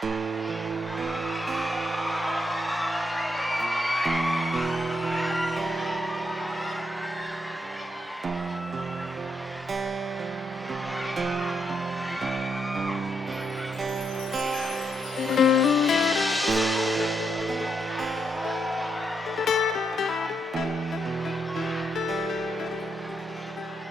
สบ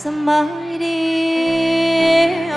สบายดี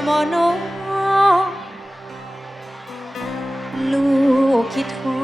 มโนลูกคิดทอ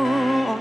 ด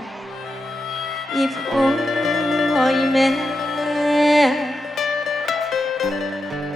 อีพ่ออีแม่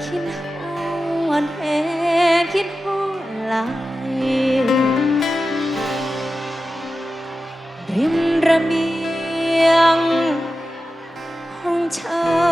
คิดฮอดแท้คิดฮอดหลายริมระเบียงห้องเช่า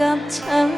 กับฉัน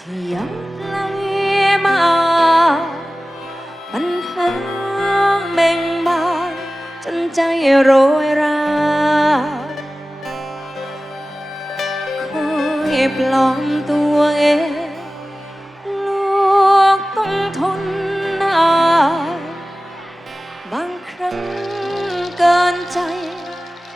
ที่ยังไกลมา ปัญหาแบ่งบานจนใจโรยราคอยปลอมตัวเอง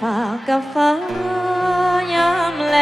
ฝากกับฟ้ายามแล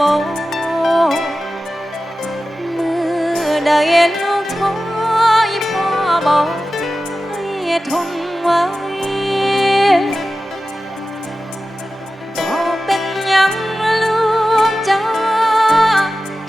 มเมื่อได้เลูกท้อยพ่อบอกให้ทนไว้บอกเป็นยังลูกจ้า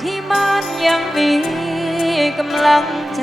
ที่บ้านยังมีกำลังใจ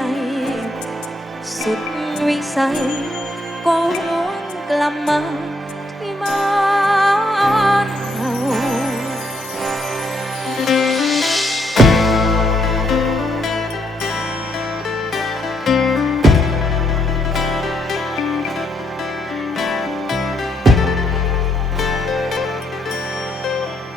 สุดวิสัยก็หวนกลับมาที่บ้าน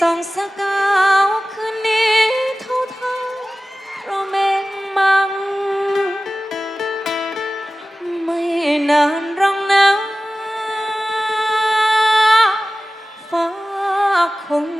ส่องสกาวคืนนี้เท่าทางเราะแมงมัง ไม่นานรองนะฟ้าคง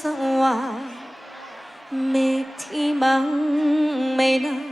สว่างเมฆที่บังไม่นาน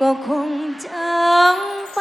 ก็คงจางไป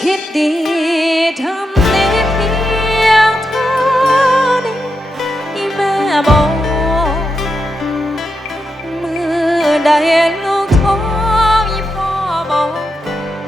คิดดีทำ บ่มือใดลูกท้อมีพ่อบอก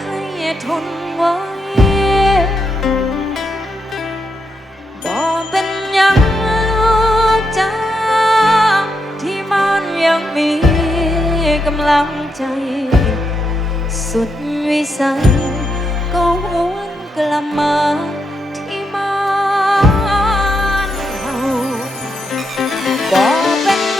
ให้ทนไว้บ่เป็นยังลูกจ้าที่มันยังมีกำลังใจ สุดวิสัย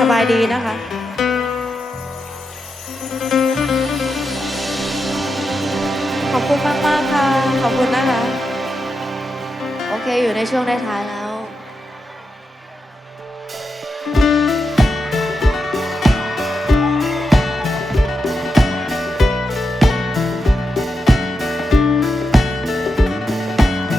สบายดีนะคะขอบคุณมากมากค่ะ ขอบคุณนะคะ โอเค อยู่ในช่วงได้ท้ายแล้ว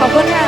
ขอบคุณค่ะ